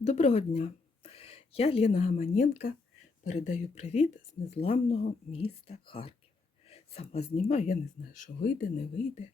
Доброго дня! Я Лена Гаманенко передаю привіт з незламного міста Харків. Сама знімаю, я не знаю, що вийде, не вийде.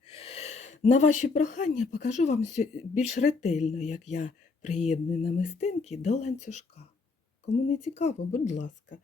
На ваші прохання покажу вам більш ретельно, як я приєдную намистинки до ланцюжка. Кому не цікаво, будь ласка,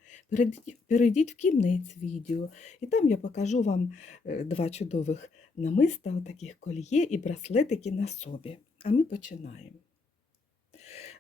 перейдіть, в кінець відео, і там я покажу вам е, два чудових намиста, отаких кольє і браслетики на собі. А ми починаємо.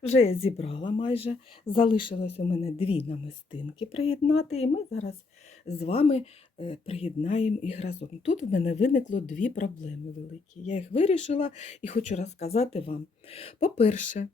Вже я зібрала майже, залишилось у мене дві намистинки приєднати, і ми зараз з вами е, приєднаємо їх разом. Тут в мене виникло дві проблеми великі. Я їх вирішила і хочу розказати вам. По-перше,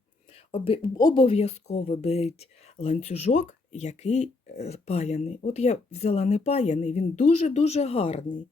обов'язково беріть ланцюжок, який е, паяний. От я взяла не паяний, він дуже-дуже гарний.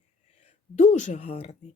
Дуже гарний.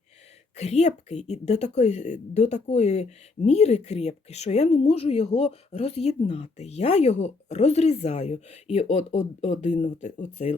Крепкий і до такої, до такої міри крепкий, що я не можу його роз'єднати. Я його розрізаю і от, от, один, оцей,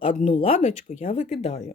одну ланочку я викидаю.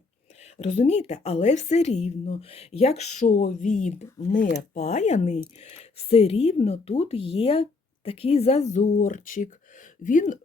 Розумієте? Але все рівно, якщо він не паяний, все рівно тут є такий зазорчик. Він е,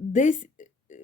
десь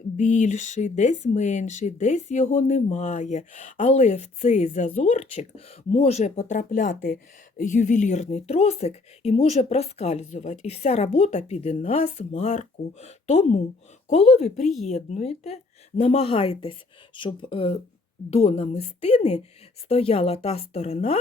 більший, десь менший, десь його немає. Але в цей зазорчик може потрапляти ювелірний тросик і може проскальзувати. І вся робота піде на смарку. Тому, коли ви приєднуєте, намагайтесь, щоб е, до намистини стояла та сторона,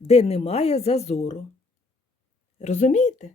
де немає зазору. Розумієте?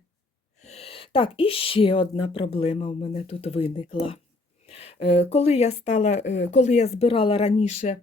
Так, і ще одна проблема у мене тут виникла. Е, Коли я стала, е, коли я збирала раніше,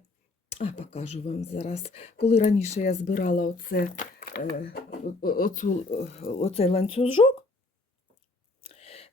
а покажу вам зараз, коли раніше я збирала оце, е, оцю, оцей ланцюжок,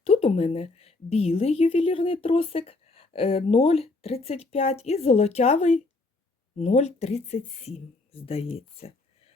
тут у мене білий ювелірний тросик е, 0,35 і золотявий 0,37, здається.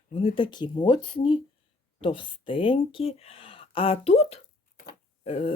Вони такі моцні, товстенькі. А тут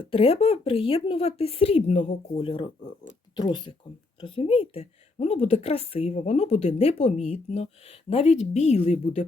треба приєднувати срібного кольору е, тросиком. Розумієте? Воно буде красиво, воно буде непомітно. Навіть білий буде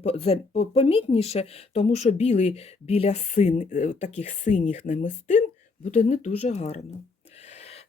помітніше, тому що білий біля син, е, таких синіх намистин буде не дуже гарно.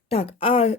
Так, а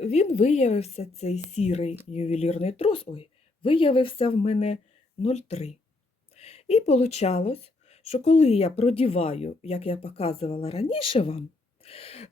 він виявився, цей сірий ювелірний трос, ой, виявився в мене 0,3. І получалось, що коли я продіваю, як я показувала раніше вам,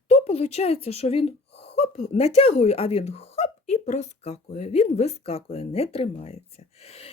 то виходить, що він хоп, натягую, а він хоп і проскакує. Він вискакує, не тримається.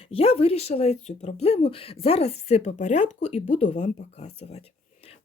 Я вирішила цю проблему. Зараз все по порядку і буду вам показувати.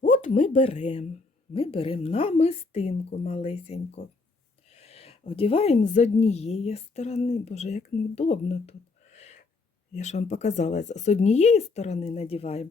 От ми беремо, ми беремо намистинку малесеньку. Одіваємо з однієї сторони, боже, як неудобно тут. Я ж вам показала, з однієї сторони надіваємо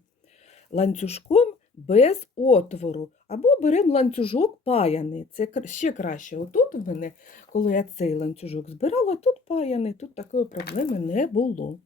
ланцюжком без отвору. Або беремо ланцюжок паяний. Це ще краще. Отут у мене, коли я цей ланцюжок збирала, тут паяний, тут такої проблеми не було.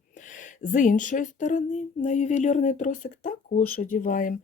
З іншої сторони, на ювелірний тросик також одіваємо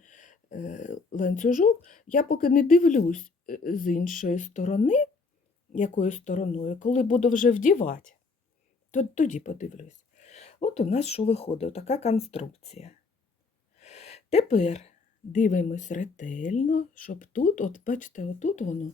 е, ланцюжок. Я поки не дивлюсь е, з іншої сторони, якою стороною, коли буду вже вдівати, то тоді подивлюсь. От у нас що виходить, така конструкція. Тепер дивимось ретельно, щоб тут, от бачите, отут воно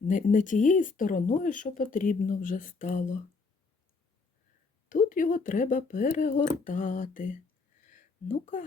не, не тією стороною, що потрібно вже стало. Тут його треба перегортати. Ну-ка,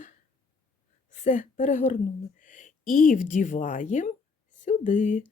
все, перегорнули. І вдіваємо сюди.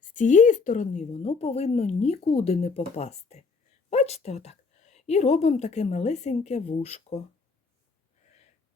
З цієї сторони воно повинно нікуди не попасти. Бачите, отак. І робимо таке малесеньке вушко.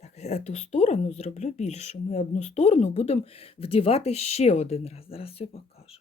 Так, а ту сторону зроблю більшу. Ми одну сторону будемо вдівати ще один раз. Зараз все покажу.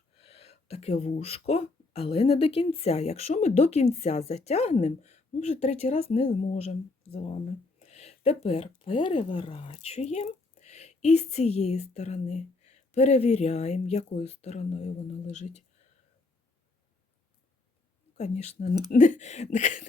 Таке вушко, але не до кінця. Якщо ми до кінця затягнемо, ми вже третій раз не зможемо з вами. Тепер переворачуємо і з цієї сторони перевіряємо, якою стороною воно лежить. Звісно, не,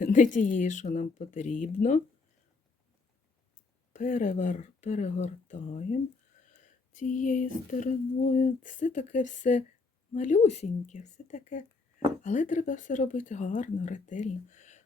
не тієї, що нам потрібно. Перевар, перегортаємо цією стороною. Все таке все малюсіньке, все таке. Але треба все робити гарно, ретельно.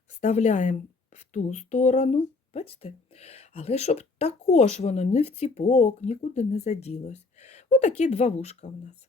Вставляємо в ту сторону, Бачите? Але щоб також воно не в ціпок, нікуди не заділось. Отакі два вушка в нас.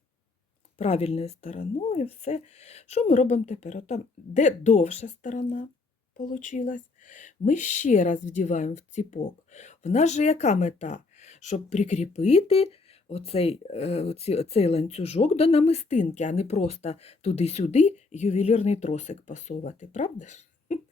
Правильною стороною, все. Що ми робимо тепер? Отам, де довша сторона получилась, ми ще раз вдіваємо в ціпок. В нас же яка мета? Щоб прикріпити оцей, е, оці- оцей ланцюжок до намистинки, а не просто туди-сюди ювелірний тросик пасувати, правда ж?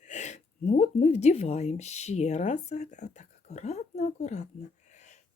Ну, от ми вдіваємо ще раз. Так, акуратно, акуратно.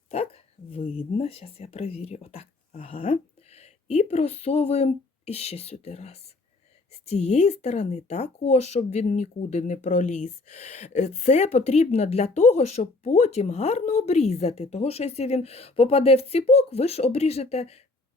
Так, видно. Зараз я перевірю. Отак. Ага. І просовуємо іще сюди раз. З тієї сторони також, щоб він нікуди не проліз. Е, Це потрібно для того, щоб потім гарно обрізати. Того, що якщо він попаде в ціпок, ви ж обріжете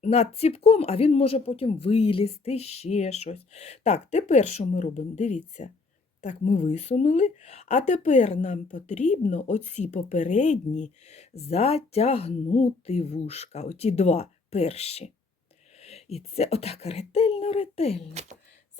над ціпком, а він може потім вилізти, ще щось. Так, тепер що ми робимо? Дивіться. Так, ми висунули. А тепер нам потрібно оці попередні затягнути вушка, оті два перші. І це отак ретельно, ретельно.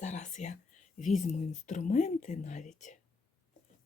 Зараз я візьму інструменти навіть.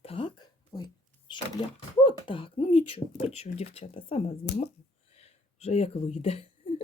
Так, ой, щоб я. Отак. Ну нічого, нічого, дівчата, сама знімаю. Вже як вийде.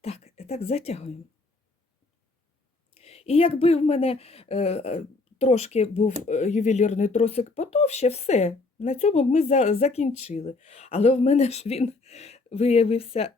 Так, так, затягуємо. І якби в мене е, е, трошки був е, ювелірний тросик потовще, все, на цьому б ми за, закінчили. Але в мене ж він виявився.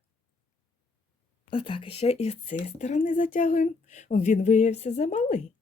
Отак, ще і з цієї сторони затягуємо. Він виявився замалий.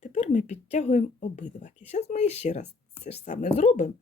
Тепер ми підтягуємо обидва. Зараз ми ще раз це ж саме зробимо.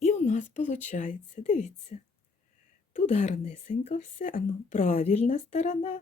І у нас виходить, дивіться, тут гарнесенько все, а ну, правильна сторона.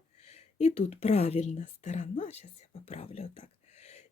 І тут правильна сторона, зараз я поправлю отак.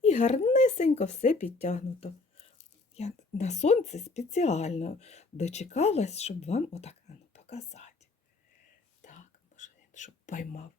І гарнесенько все підтягнуто. Я на сонце спеціально дочекалась, щоб вам отак ну, показати. Так, може він, щоб поймав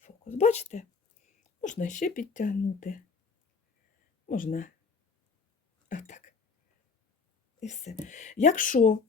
фокус. Бачите? Можна ще підтягнути. Можна отак. І все. Якщо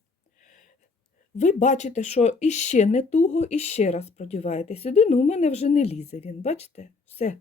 ви бачите, що іще не туго, і ще раз продіваєте сюди, ну у мене вже не лізе він, бачите? Все.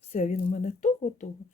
Все, він у мене туго-туго.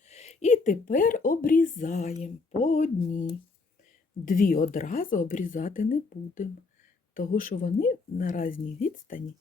І тепер обрізаємо по одній. Дві одразу обрізати не будемо, того що вони на різній відстані.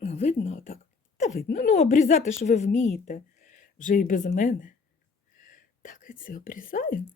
Ну, Видно отак? Та видно. Ну, обрізати ж ви вмієте вже і без мене. Так, і це обрізаємо.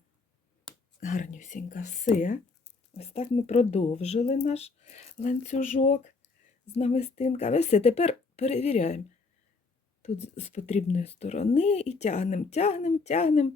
Гарнюсінько все. Ось так ми продовжили наш ланцюжок з намистинками. Все, тепер перевіряємо. Тут з потрібної сторони і тягнемо, тягнемо, тягнемо.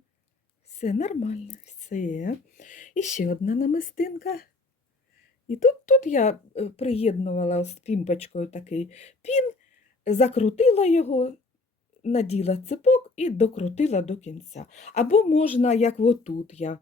Все нормально, все. І ще одна намистинка. І тут, тут я е, приєднувала ось пімпочкою такий пін, закрутила його, наділа цепок і докрутила до кінця. Або можна, як отут я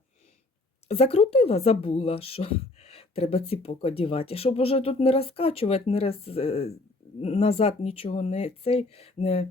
закрутила, забула, що треба ціпок одівати, щоб уже тут не розкачувати, не роз, е, назад нічого не цей, не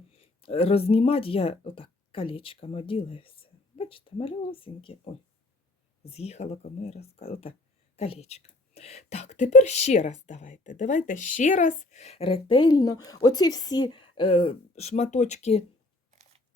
рознімати, я отак колечком оділа і все. Бачите, малюсенькі. Ой, з'їхала розказала. Отак, колечко. Так, тепер ще раз давайте. Давайте ще раз ретельно. Оці всі е, шматочки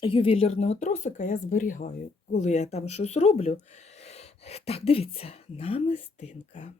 ювелірного тросика я зберігаю. Коли я там щось роблю. Так, дивіться, намистинка.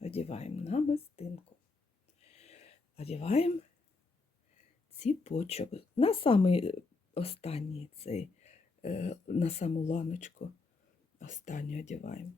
Одіваємо намистинку. Одіваємо ціпочок. На самий останній цей, е, на саму ланочку. Останню одіваємо.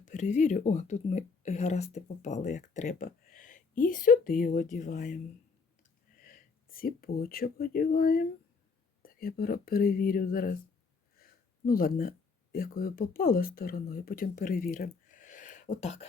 Перевірю. О, тут ми гаразди попали, як треба. І сюди одіваємо. Ціпочок одіваємо. Так, я перевірю зараз. Ну, ладно, якою попала стороною, потім перевіримо. Отак.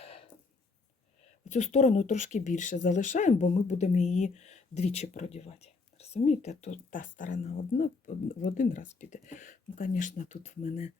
Цю сторону трошки більше залишаємо, бо ми будемо її двічі продівати. Розумієте, тут та сторона одна в один раз піде. Ну, звісно, тут в мене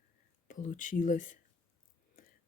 вийшло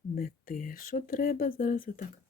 не те, що треба. Зараз отак.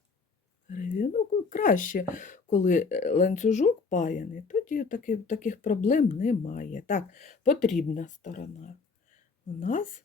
Ну, краще, коли е, ланцюжок паяний, тоді таки, таких проблем немає. Так, потрібна сторона. У нас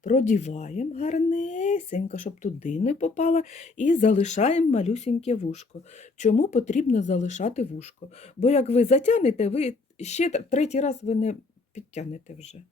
продіваємо гарнесенько, щоб туди не попало, і залишаємо малюсіньке вушко. Чому потрібно залишати вушко? Бо як ви затягнете, ви ще третій раз ви не підтягнете вже,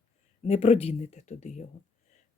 не продінете туди його.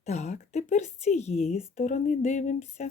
Так, тепер з цієї сторони дивимося.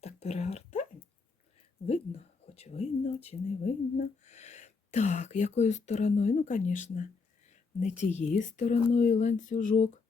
Так, перегортаємо. Видно, хоч видно, чи не видно. Так, якою стороною? Ну, звісно, не тією стороною ланцюжок.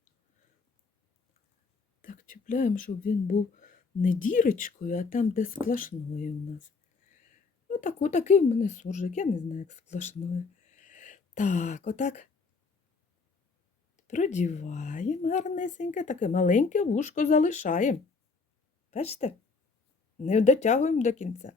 Так, чіпляємо, щоб він був не дірочкою, а там, де сплошною у нас. Отак, отакий в мене суржик, я не знаю, як сплошною. Так, отак. Продіваємо гарнесеньке, таке маленьке вушко залишаємо. Бачите? Не дотягуємо до кінця.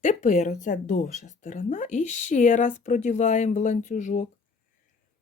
Тепер оця довша сторона і ще раз продіваємо в ланцюжок.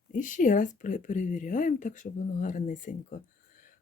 І ще раз перевіряємо, так, щоб воно гарнесенько.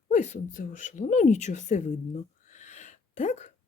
Ой, сонце ушло. Ну нічого, все видно. Так,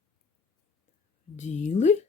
вділи.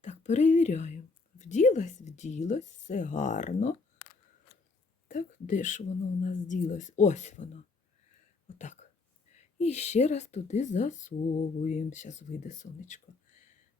Так, перевіряємо. Вділось, вділось, все гарно. Так, де ж воно у нас ділось? Ось воно. Отак. І ще раз туди засовуємо. Зараз вийде сонечко.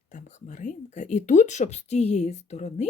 Там хмаринка. І тут, щоб з тієї сторони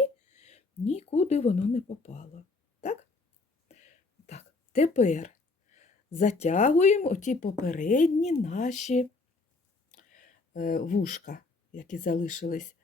нікуди воно не попало. Так? Так. Тепер затягуємо оті попередні наші е, вушка, які залишились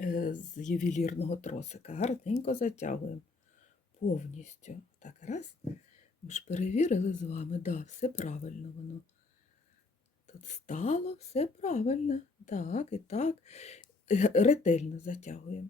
е, з ювелірного тросика. Гарненько затягуємо повністю. Так, раз. Ми ж перевірили з вами, да, все правильно воно. Тут стало все правильно. Так, і так. Ретельно затягуємо.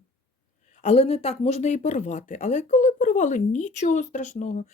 Але не так, можна і порвати. Але коли порвали, нічого страшного.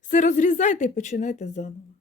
Все розрізайте і починайте заново.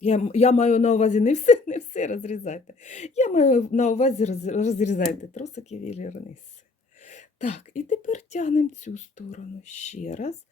Я, я маю на увазі не все, не все розрізайте. Я маю на увазі роз, розрізайте тросики вілірний. все. Так, і тепер тягнемо цю сторону ще раз.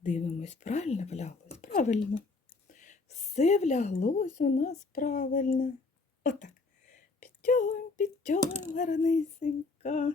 Дивимось, правильно вляглось? Правильно. Все вляглось у нас правильно. Отак. Підтягуємо, підтягуємо гарнисенько.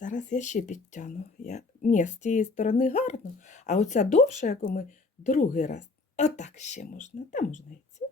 Зараз я ще підтягну. Я... Ні, з тієї сторони гарно, а оця довша, яку ми другий раз. Отак ще можна, та можна і цю.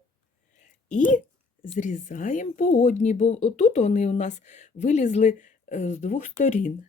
І зрізаємо по одній, бо тут вони у нас вилізли е, з двох сторін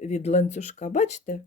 від ланцюжка. Бачите?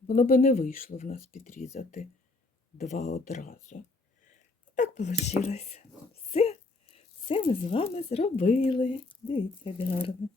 Воно би не вийшло в нас підрізати два одразу. Так вийшло. Все, все ми з вами зробили. Дивіться, гарно.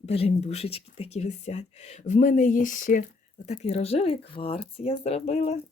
Балімбушечки такі висять. В мене є ще отакий рожевий кварц я зробила.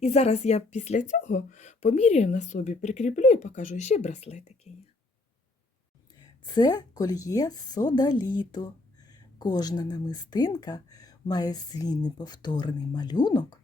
І зараз я після цього поміряю на собі, прикріплю і покажу ще браслетики є. Це кольє содаліту. Кожна намистинка має свій неповторний малюнок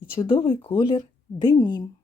і чудовий колір денім.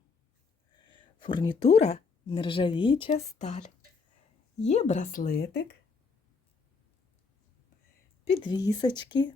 Фурнітура нержавіюча сталь. Є браслетик, підвісочки.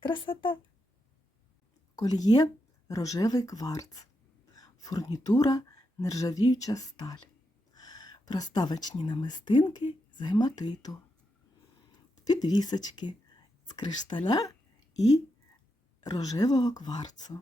Красота. Кольє рожевий кварц. Фурнітура нержавіюча сталь. Проставочні намистинки з гематиту. Підвісочки з кришталя і рожевого кварцу.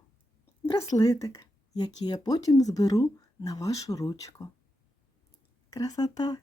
Браслетик, який я потім зберу на вашу ручку. Красота!